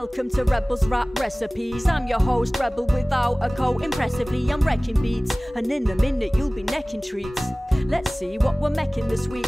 Welcome to Rebels Rap Recipes. I'm your host, Rebel without a coat. Impressively, I'm wrecking beats, and in a minute, you'll be necking treats. Let's see what we're making this week.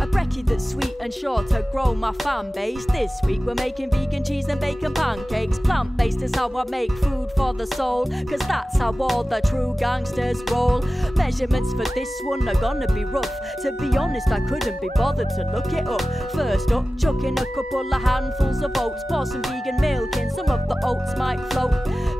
A brekkie that's sweet and sure to grow my fan base. This week we're making vegan cheese and bacon pancakes. Plant based is how I make food for the soul, cause that's how all the true gangsters roll. Measurements for this one are gonna be rough. To be honest, I couldn't be bothered to look it up. First up, chuck in a couple of handfuls of oats, pour some vegan milk some of the oats might float.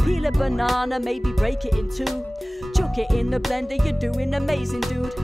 Peel a banana, maybe break it in two. Chuck it in the blender, you're doing amazing, dude.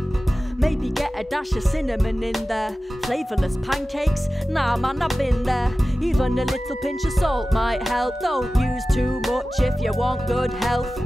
Maybe get a dash of cinnamon in there. Flavorless pancakes? Nah, man, I've been there. Even a little pinch of salt might help. Don't use too much if you want good health.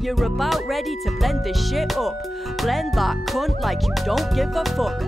You're about ready to blend this shit up. Blend that cunt like you don't give a fuck.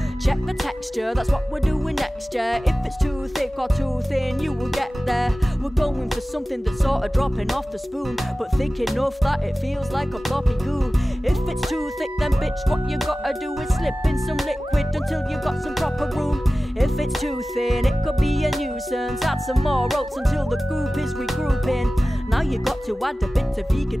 Check the texture, that's what we're doing next, yeah. If it's too thick or too thin, you will get there. We're going for something that's sorta dropping off the spoon, but thick enough that it feels like a floppy goo. If it's too thick, then bitch, what you gotta do is slip in some liquid until you got some proper room. If it's too thin, it could be a nuisance. Add some more oats until the group is regrouping. Now you got to add a bit of vegan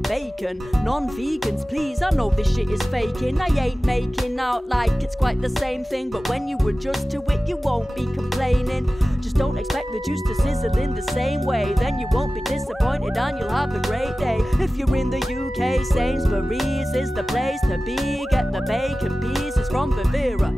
bacon. Non-vegans, please, I know this shit is faking. I ain't making out like it's quite the same thing, but when you adjust to it, you won't be complaining. Just don't expect the juice to sizzle in the same way. Then you won't be disappointed and you'll have a great day. If you're in the UK, Sainsbury's is the place to be. Get the bacon pieces from Vivera,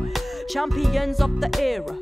champions of the era.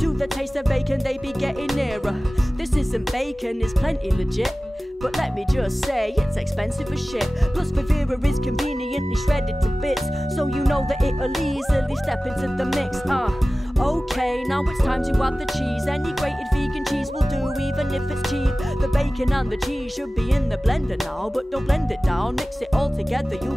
To the taste of bacon, they be getting nearer. This isn't bacon, it's plenty legit. But let me just say, it's expensive as shit. Plus, Vivera is conveniently shredded to bits, so you know that it'll easily step into the mix. Ah, uh, okay, now it's time to add the cheese. Any grated vegan cheese will do, even if it's cheap. The bacon and the cheese should be in the blender now, but don't blend it down. Mix it all together, you'll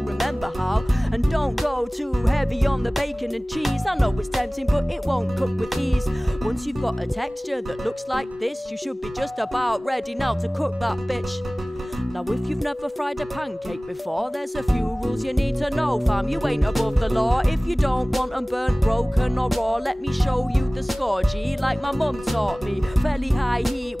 remember how. And don't go too heavy on the bacon and cheese. I know it's tempting, but it won't cook with ease. Once you've got a texture that looks like this, you should be just about ready now to cook that bitch. Now, if you've never fried a pancake before, there's a few rules you need to know, fam. You ain't above the law. If you don't want 'em burnt, broken, or raw, let me show you the score, G, like my mum taught me. Fairly high heat,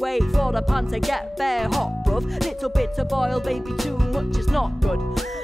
wait for the pan to get bare hot, bruv. Little bit to boil, baby, too much is not good.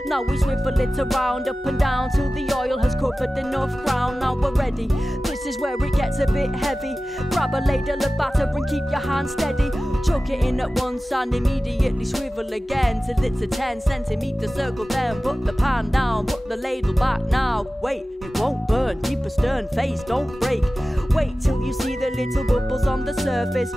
Now we swivel it around, up and down, till the oil has covered enough ground. Now we're ready. This is where it gets a bit heavy. Grab a ladle of batter and keep your hand steady. Chuck it in at once and immediately swivel again till it's a 10 centimeter circle. Then put the pan down, put the ladle back now. Wait, it won't burn. Keep a stern face, don't break. Wait till you see the little bubbles on the surface.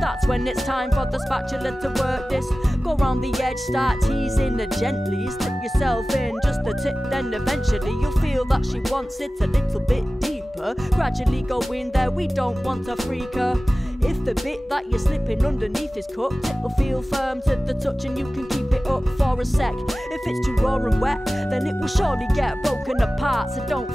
That's when it's time for the spatula to work this. Go round the edge, start teasing it gently. Slip yourself in just a tip, then eventually you'll feel that she wants it a little bit deeper. Gradually go in there, we don't want to freak her. If the bit that you're slipping underneath is cooked, it'll feel firm to the touch and you can keep it up for a sec. If it's too raw and wet, then it will surely get broken apart, so don't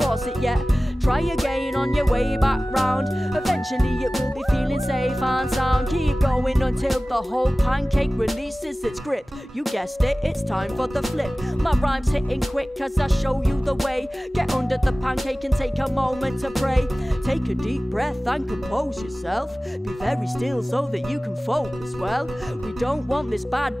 force it yet. Try again on your way back round. Eventually, it will be feeling safe and sound. Keep going until the whole pancake releases its grip. You guessed it, it's time for the flip. My rhymes hitting quick as I show you the way. Get the pancake and take a moment to pray. Take a deep breath and compose yourself. Be very still so that you can focus well. We don't want this bad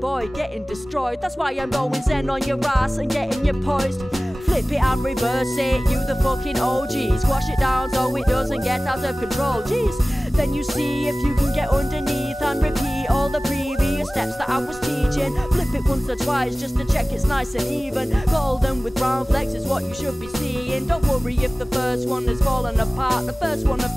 boy getting destroyed. That's why I'm going zen on your ass and getting you poised. Flip it and reverse it, you the fucking OG. Squash it down so it doesn't get out of control. Jeez. Then you see if you can get underneath and repeat all the previous steps that I was teaching. Flip it once or twice just to check it's nice and even. Golden with brown flecks is what you should be seeing. Don't worry if the first one has fallen apart. The first one of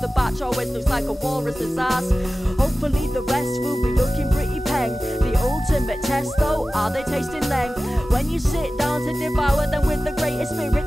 the batch always looks like a walrus's ass. Hopefully the rest will be looking pretty peng. The ultimate test though, are they tasting length? When you sit down to devour them with the greatest spirit,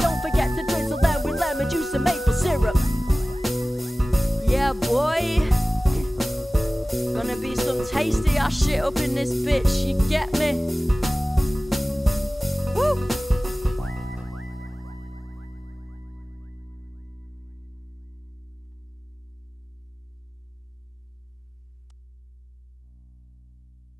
some tasty ass shit up in this bitch, you get me? Woo!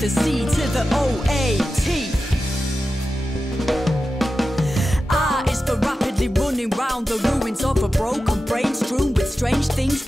The C to the O A T. R is for rapidly running round the ruins of a broken brain strewn with strange things